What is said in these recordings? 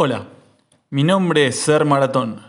Hola, mi nombre es Ser Maratón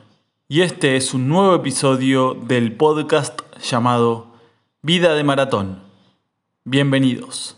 y este es un nuevo episodio del podcast llamado Vida de Maratón. Bienvenidos.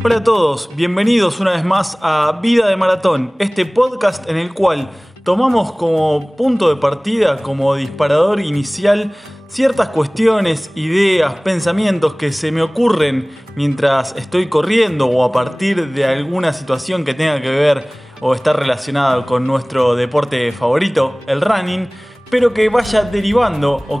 Hola a todos, bienvenidos una vez más a Vida de Maratón, este podcast en el cual tomamos como punto de partida, como disparador inicial, ciertas cuestiones, ideas, pensamientos que se me ocurren mientras estoy corriendo o a partir de alguna situación que tenga que ver o estar relacionada con nuestro deporte favorito, el running, pero que vaya derivando o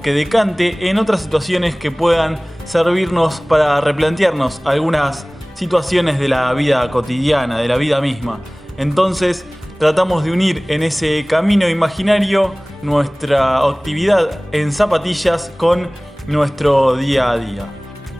que decante en otras situaciones que puedan servirnos para replantearnos algunas situaciones de la vida cotidiana, de la vida misma. Entonces, tratamos de unir en ese camino imaginario nuestra actividad en zapatillas con nuestro día a día.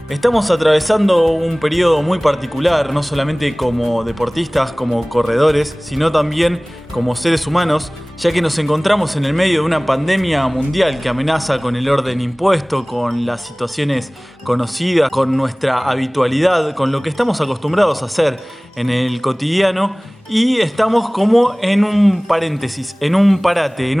Estamos atravesando un periodo muy particular, no solamente como deportistas, como corredores, sino también como seres humanos, ya que nos encontramos en el medio de una pandemia mundial que amenaza con el orden impuesto, con las situaciones conocidas, con nuestra habitualidad, con lo que estamos acostumbrados a hacer en el cotidiano y estamos como en un paréntesis, en un parate, en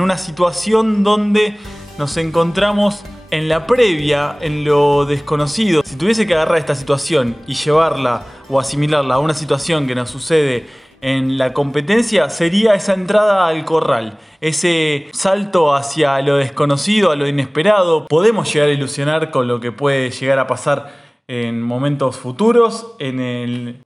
una situación donde nos encontramos en la previa, en lo desconocido. Si tuviese que agarrar esta situación y llevarla o asimilarla a una situación que nos sucede en la competencia sería esa entrada al corral, ese salto hacia lo desconocido, a lo inesperado. Podemos llegar a ilusionar con lo que puede llegar a pasar en momentos futuros, en el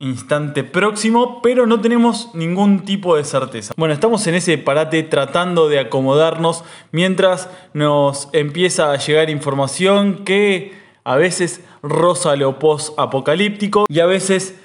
instante próximo, pero no tenemos ningún tipo de certeza. Bueno, estamos en ese parate tratando de acomodarnos mientras nos empieza a llegar información que a veces roza lo post-apocalíptico y a veces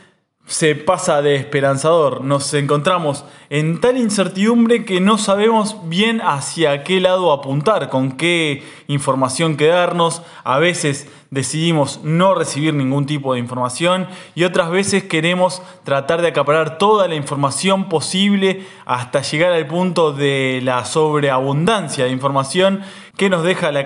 se pasa de esperanzador. Nos encontramos en tal incertidumbre que no sabemos bien hacia qué lado apuntar, con qué información quedarnos. A veces decidimos no recibir ningún tipo de información y otras veces queremos tratar de acaparar toda la información posible hasta llegar al punto de la sobreabundancia de información que nos deja la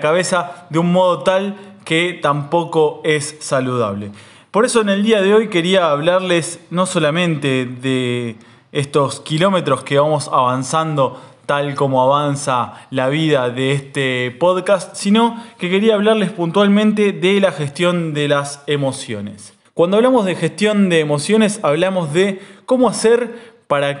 cabeza de un modo tal que tampoco es saludable. Por eso en el día de hoy quería hablarles no solamente de estos kilómetros que vamos avanzando tal como avanza la vida de este podcast, sino que quería hablarles puntualmente de la gestión de las emociones. Cuando hablamos de gestión de emociones hablamos de cómo hacer para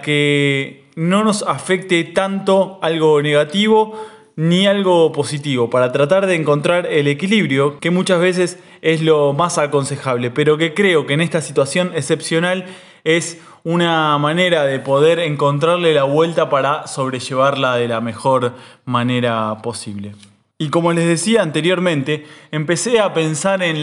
que no nos afecte tanto algo negativo ni algo positivo, para tratar de encontrar el equilibrio, que muchas veces es lo más aconsejable, pero que creo que en esta situación excepcional es una manera de poder encontrarle la vuelta para sobrellevarla de la mejor manera posible. Y como les decía anteriormente, empecé a pensar en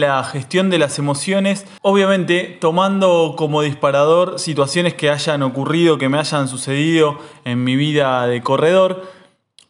la gestión de las emociones, obviamente tomando como disparador situaciones que hayan ocurrido, que me hayan sucedido en mi vida de corredor,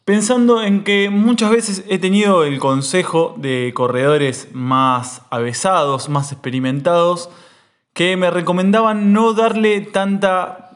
pensando en que muchas veces he tenido el consejo de corredores más avesados, más experimentados, que me recomendaban no darle tanta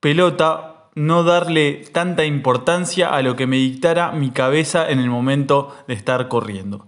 pelota, no darle tanta importancia a lo que me dictara mi cabeza en el momento de estar corriendo.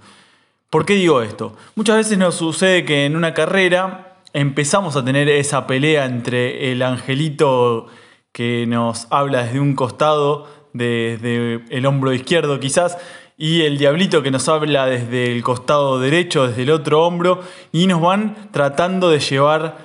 ¿Por qué digo esto? Muchas veces nos sucede que en una carrera empezamos a tener esa pelea entre el angelito que nos habla desde un costado desde el hombro izquierdo quizás, y el diablito que nos habla desde el costado derecho, desde el otro hombro, y nos van tratando de llevar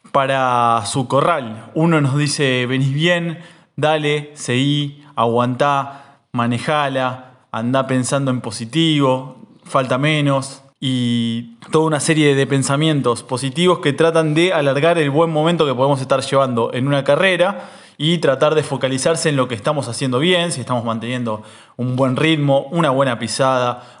para su corral. Uno nos dice, venís bien, dale, seguí, aguantá, manejala, anda pensando en positivo, falta menos, y toda una serie de pensamientos positivos que tratan de alargar el buen momento que podemos estar llevando en una carrera y tratar de focalizarse en lo que estamos haciendo bien, si estamos manteniendo un buen ritmo, una buena pisada,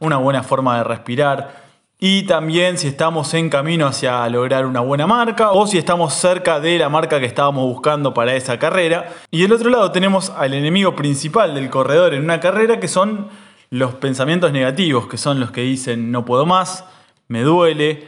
una buena forma de respirar. Y también si estamos en camino hacia lograr una buena marca o si estamos cerca de la marca que estábamos buscando para esa carrera. Y del otro lado tenemos al enemigo principal del corredor en una carrera que son los pensamientos negativos, que son los que dicen no puedo más, me duele,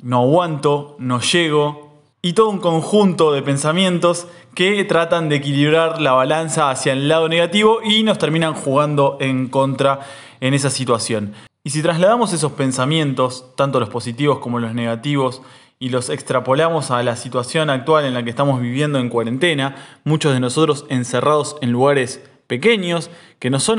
no aguanto, no llego, y todo un conjunto de pensamientos que tratan de equilibrar la balanza hacia el lado negativo y nos terminan jugando en contra en esa situación. Y si trasladamos esos pensamientos, tanto los positivos como los negativos, y los extrapolamos a la situación actual en la que estamos viviendo en cuarentena, muchos de nosotros encerrados en lugares pequeños, que no son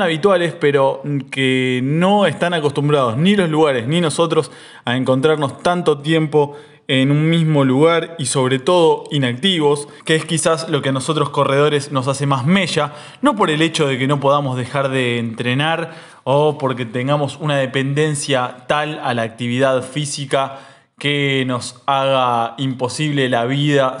habituales, pero que no están acostumbrados ni los lugares ni nosotros a encontrarnos tanto tiempo en un mismo lugar y sobre todo inactivos, que es quizás lo que a nosotros corredores nos hace más mella, no por el hecho de que no podamos dejar de entrenar o porque tengamos una dependencia tal a la actividad física que nos haga imposible la vida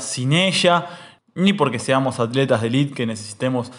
sin ella, ni porque seamos atletas de elite que necesitemos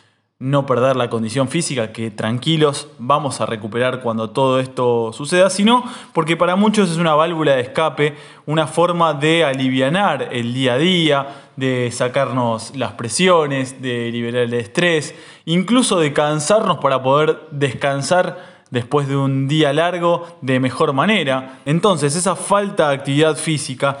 no perder la condición física, que tranquilos vamos a recuperar cuando todo esto suceda, sino porque para muchos es una válvula de escape, una forma de alivianar el día a día, de sacarnos las presiones, de liberar el estrés, incluso de cansarnos para poder descansar después de un día largo de mejor manera. Entonces, esa falta de actividad física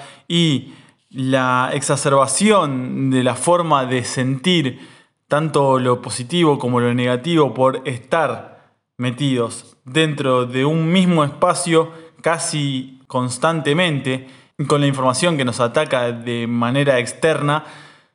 y la exacerbación de la forma de sentir tanto lo positivo como lo negativo por estar metidos dentro de un mismo espacio casi constantemente, con la información que nos ataca de manera externa,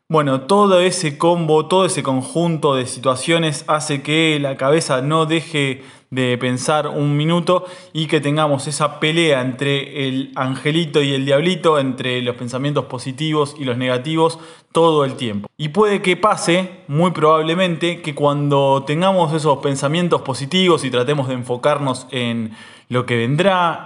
bueno, todo ese combo, todo ese conjunto de situaciones hace que la cabeza no deje de pensar un minuto y que tengamos esa pelea entre el angelito y el diablito, entre los pensamientos positivos y los negativos todo el tiempo. Y puede que pase, muy probablemente, que cuando tengamos esos pensamientos positivos y tratemos de enfocarnos en lo que vendrá,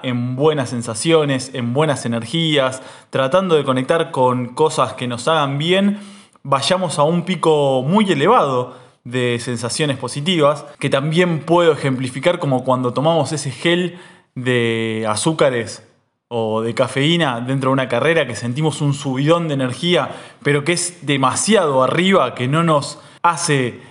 en buenas sensaciones, en buenas energías, tratando de conectar con cosas que nos hagan bien, vayamos a un pico muy elevado de sensaciones positivas, que también puedo ejemplificar como cuando tomamos ese gel de azúcares o de cafeína dentro de una carrera que sentimos un subidón de energía, pero que es demasiado arriba, que no nos hace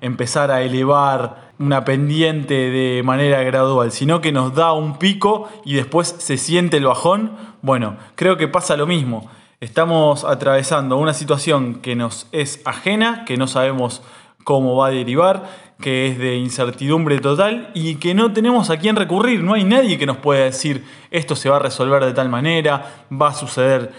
empezar a elevar una pendiente de manera gradual, sino que nos da un pico y después se siente el bajón. Bueno, creo que pasa lo mismo. Estamos atravesando una situación que nos es ajena, que no sabemos cómo va a derivar, que es de incertidumbre total y que no tenemos a quién recurrir. No hay nadie que nos pueda decir esto se va a resolver de tal manera, va a suceder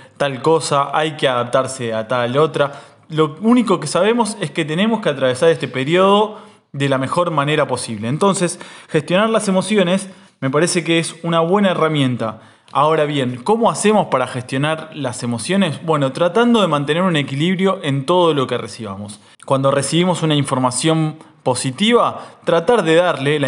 tal cosa, hay que adaptarse a tal otra. Lo único que sabemos es que tenemos que atravesar este periodo de la mejor manera posible. Entonces, gestionar las emociones me parece que es una buena herramienta. Ahora bien, ¿cómo hacemos para gestionar las emociones? Bueno, tratando de mantener un equilibrio en todo lo que recibamos. Cuando recibimos una información positiva, tratar de darle la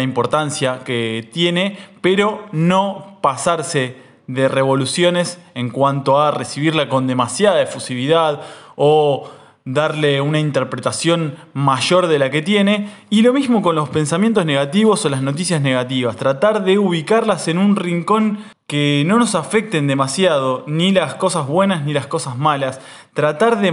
importancia que tiene, pero no pasarse de revoluciones en cuanto a recibirla con demasiada efusividad o darle una interpretación mayor de la que tiene. Y lo mismo con los pensamientos negativos o las noticias negativas, tratar de ubicarlas en un rincón que no nos afecten demasiado ni las cosas buenas ni las cosas malas, tratar de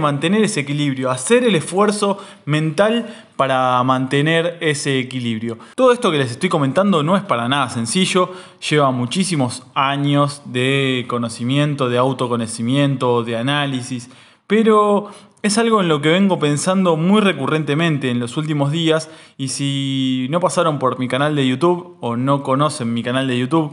mantener ese equilibrio, hacer el esfuerzo mental para mantener ese equilibrio. Todo esto que les estoy comentando no es para nada sencillo, lleva muchísimos años de conocimiento, de autoconocimiento, de análisis, pero es algo en lo que vengo pensando muy recurrentemente en los últimos días y si no pasaron por mi canal de YouTube o no conocen mi canal de YouTube,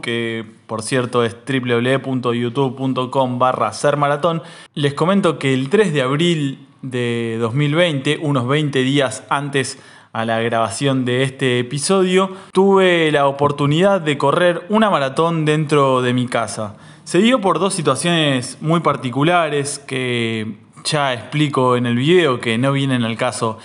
que por cierto es www.youtube.com barra sermaratón, les comento que el 3 de abril de 2020, unos 20 días antes a la grabación de este episodio, tuve la oportunidad de correr una maratón dentro de mi casa. Se dio por dos situaciones muy particulares que ya explico en el video que no vienen al caso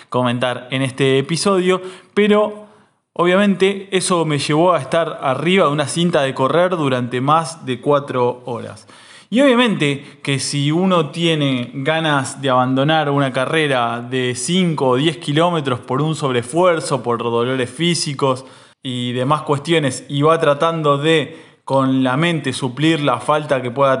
comentar en este episodio, pero obviamente eso me llevó a estar arriba de una cinta de correr durante más de cuatro horas. Y obviamente que si uno tiene ganas de abandonar una carrera de 5 o 10 kilómetros por un sobreesfuerzo, por dolores físicos y demás cuestiones, y va tratando de con la mente suplir la falta que pueda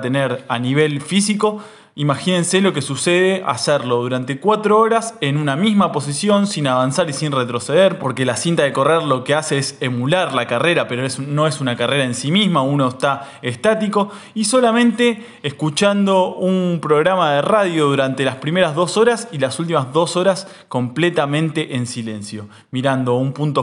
tener a nivel físico, Imagínense lo que sucede hacerlo durante cuatro horas en una misma posición sin avanzar y sin retroceder, porque la cinta de correr lo que hace es emular la carrera, pero no es una carrera en sí misma, uno está estático y solamente escuchando un programa de radio durante las primeras dos horas y las últimas dos horas completamente en silencio, mirando un punto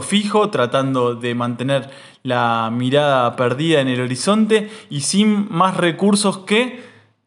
fijo, tratando de mantener la mirada perdida en el horizonte y sin más recursos que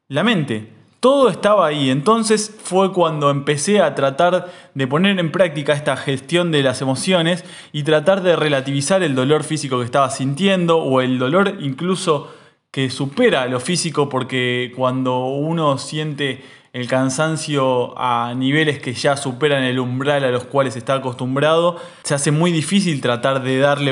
la mente todo estaba ahí, entonces fue cuando empecé a tratar de poner en práctica esta gestión de las emociones y tratar de relativizar el dolor físico que estaba sintiendo o el dolor incluso que supera lo físico porque cuando uno siente el cansancio a niveles que ya superan el umbral a los cuales está acostumbrado, se hace muy difícil tratar de darle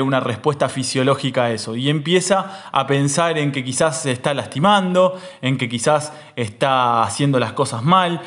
una respuesta fisiológica a eso. Y empieza a pensar en que quizás se está lastimando, en que quizás está haciendo las cosas mal.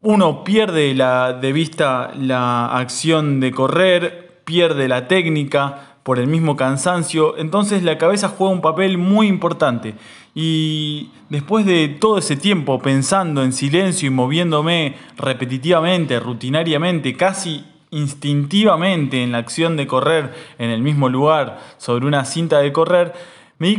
Uno pierde la, de vista la acción de correr, pierde la técnica, por el mismo cansancio, entonces la cabeza juega un papel muy importante. Y después de todo ese tiempo pensando en silencio y moviéndome repetitivamente, rutinariamente, casi instintivamente en la acción de correr en el mismo lugar sobre una cinta de correr, me di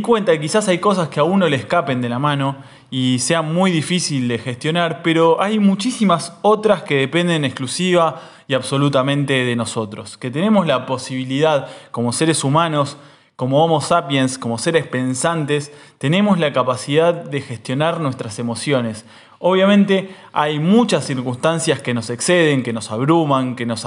cuenta que quizás hay cosas que a uno le escapen de la mano y sea muy difícil de gestionar, pero hay muchísimas otras que dependen exclusiva y absolutamente de nosotros, que tenemos la posibilidad como seres humanos, como Homo sapiens, como seres pensantes, tenemos la capacidad de gestionar nuestras emociones, Obviamente hay muchas circunstancias que nos exceden, que nos abruman, que nos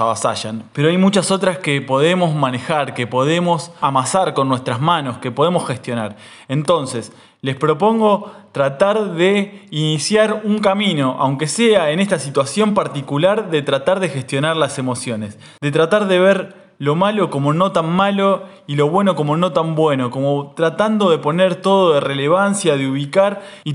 avasallan, pero hay muchas otras que podemos manejar, que podemos amasar con nuestras manos, que podemos gestionar. Entonces, les propongo tratar de iniciar un camino, aunque sea en esta situación particular, de tratar de gestionar las emociones, de tratar de ver lo malo como no tan malo y lo bueno como no tan bueno, como tratando de poner todo de relevancia, de ubicar y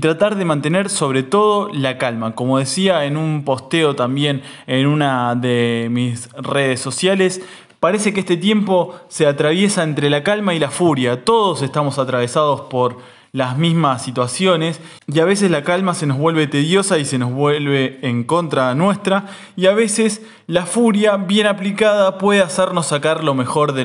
tratar de mantener sobre todo la calma. Como decía en un posteo también en una de mis redes sociales, parece que este tiempo se atraviesa entre la calma y la furia. Todos estamos atravesados por las mismas situaciones y a veces la calma se nos vuelve tediosa y se nos vuelve en contra nuestra y a veces la furia bien aplicada puede hacernos sacar lo mejor de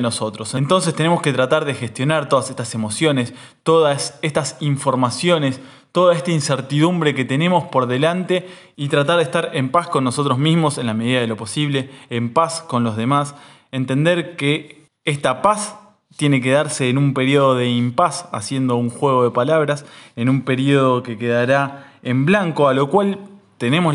nosotros. Entonces tenemos que tratar de gestionar todas estas emociones, todas estas informaciones, toda esta incertidumbre que tenemos por delante y tratar de estar en paz con nosotros mismos en la medida de lo posible, en paz con los demás, entender que esta paz tiene que darse en un periodo de impas, haciendo un juego de palabras, en un periodo que quedará en blanco, a lo cual tenemos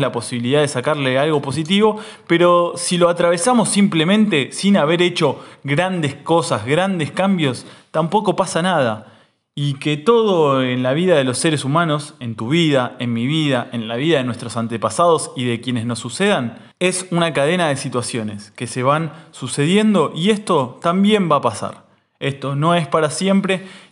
la posibilidad de sacarle algo positivo, pero si lo atravesamos simplemente sin haber hecho grandes cosas, grandes cambios, tampoco pasa nada. Y que todo en la vida de los seres humanos, en tu vida, en mi vida, en la vida de nuestros antepasados y de quienes nos sucedan, es una cadena de situaciones que se van sucediendo y esto también va a pasar. Esto no es para siempre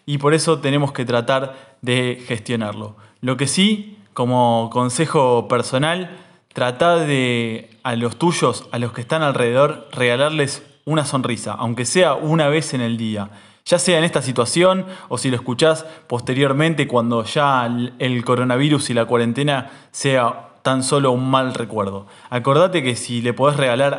y por eso tenemos que tratar de gestionarlo. Lo que sí, como consejo personal, trata de a los tuyos, a los que están alrededor, regalarles una sonrisa, aunque sea una vez en el día. Ya sea en esta situación o si lo escuchás posteriormente cuando ya el coronavirus y la cuarentena sea tan solo un mal recuerdo. Acordate que si le podés regalar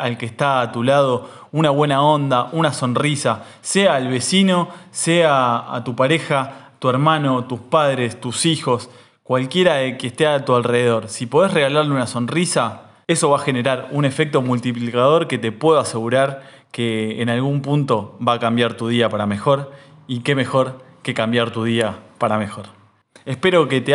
al que está a tu lado una buena onda, una sonrisa, sea al vecino, sea a tu pareja, tu hermano, tus padres, tus hijos, cualquiera que esté a tu alrededor, si podés regalarle una sonrisa, eso va a generar un efecto multiplicador que te puedo asegurar que en algún punto va a cambiar tu día para mejor y qué mejor que cambiar tu día para mejor. Espero que te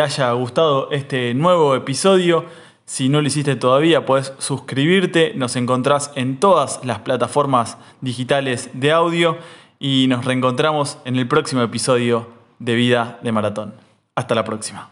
haya gustado este nuevo episodio. Si no lo hiciste todavía, puedes suscribirte. Nos encontrás en todas las plataformas digitales de audio y nos reencontramos en el próximo episodio de Vida de Maratón. Hasta la próxima.